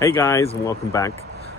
Hey guys and welcome back.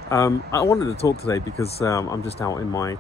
Um, I wanted to talk today because um, I'm just out in my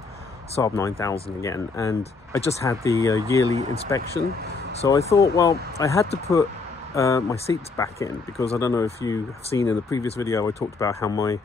Saab 9000 again and I just had the uh, yearly inspection. So I thought well I had to put uh, my seats back in because I don't know if you have seen in the previous video I talked about how my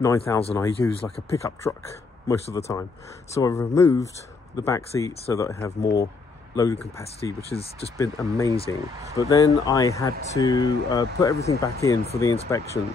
9000 I use like a pickup truck most of the time. So I removed the back seats so that I have more loading capacity which has just been amazing. But then I had to uh, put everything back in for the inspection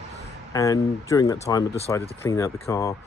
and during that time I decided to clean out the car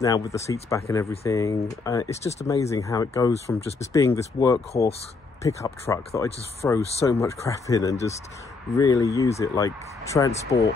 now with the seats back and everything. Uh, it's just amazing how it goes from just being this workhorse pickup truck that I just throw so much crap in and just really use it like transport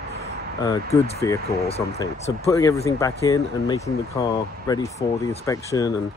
uh, goods vehicle or something. So putting everything back in and making the car ready for the inspection and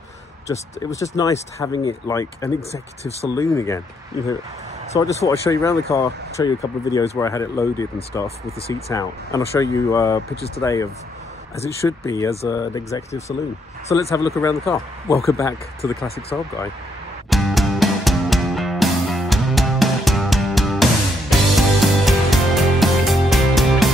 just it was just nice having it like an executive saloon again you know so I just thought I'd show you around the car, show you a couple of videos where I had it loaded and stuff with the seats out. And I'll show you uh, pictures today of as it should be as uh, an executive saloon. So let's have a look around the car. Welcome back to the Classic Saab Guy.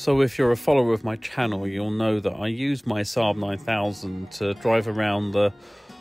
So if you're a follower of my channel, you'll know that I use my Saab 9000 to drive around the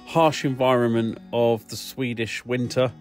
harsh environment of the Swedish winter.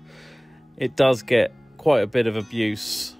It does get quite a bit of abuse.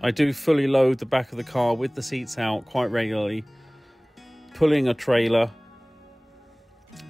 I do fully load the back of the car with the seats out quite regularly, pulling a trailer,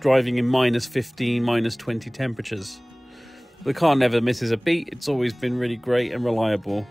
driving in minus 15, minus 20 temperatures. The car never misses a beat, it's always been really great and reliable.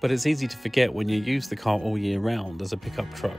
But it's easy to forget when you use the car all year round as a pickup truck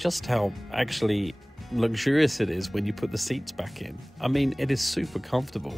just how actually luxurious it is when you put the seats back in. I mean, it is super comfortable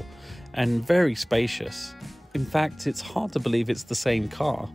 and very spacious. In fact, it's hard to believe it's the same car.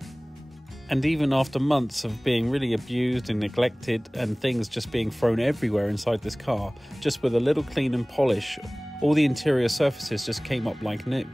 And even after months of being really abused and neglected and things just being thrown everywhere inside this car, just with a little clean and polish, all the interior surfaces just came up like new.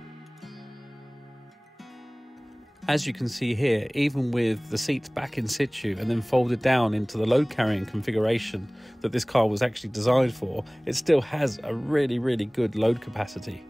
As you can see here, even with the seats back in situ and then folded down into the load carrying configuration that this car was actually designed for, it still has a really, really good load capacity.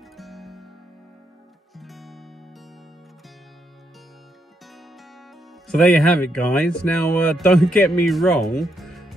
So there you have it guys. Now uh, don't get me wrong,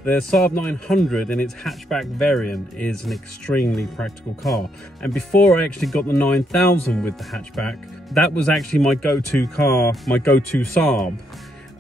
the Saab 900 in its hatchback variant is an extremely practical car. And before I actually got the 9000 with the hatchback, that was actually my go-to car, my go-to Saab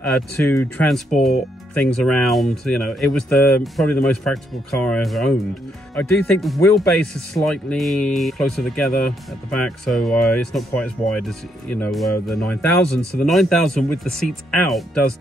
uh, to transport things around. You know, it was the probably the most practical car I ever owned. I do think the wheelbase is slightly closer together at the back, so uh, it's not quite as wide as you know uh, the 9000. So the 9000 with the seats out does,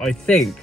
I think,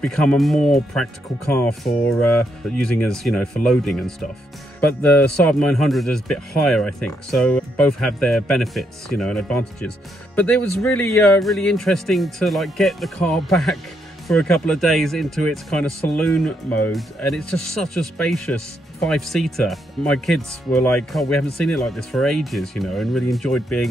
become a more practical car for uh, using as you know for loading and stuff but the Saab 900 is a bit higher, I think. So both have their benefits, you know, and advantages. But it was really, uh, really interesting to like get the car back for a couple of days into its kind of saloon mode, and it's just such a spacious five-seater. My kids were like, "Oh, we haven't seen it like this for ages," you know, and really enjoyed being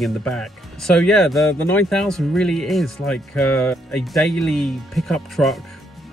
in the back. So yeah, the the 9000 really is like uh, a daily pickup truck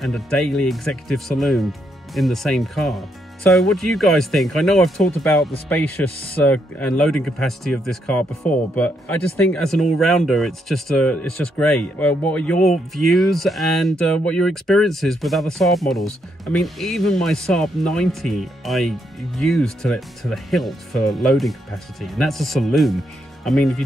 and a daily executive saloon in the same car. So what do you guys think? I know I've talked about the spacious uh, and loading capacity of this car before, but I just think as an all-rounder, it's just uh, it's just great. Well, what are your views and uh, what your experiences with other Saab models? I mean, even my Saab 90, I use to to the hilt for loading capacity, and that's a saloon. I mean, if you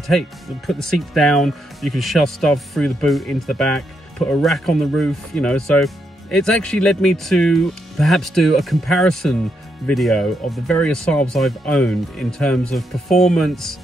take put the seats down, you can shove stuff through the boot into the back, put a rack on the roof, you know, so it's actually led me to perhaps do a comparison video of the various Saabs I've owned in terms of performance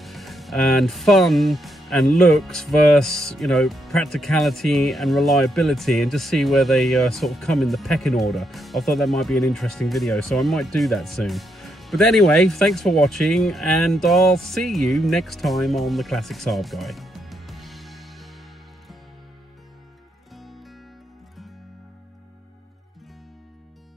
and fun and looks versus you know practicality and reliability and just see where they uh, sort of come in the pecking order. I thought that might be an interesting video so i might do that soon. But anyway thanks for watching and i'll see you next time on the classic saab guy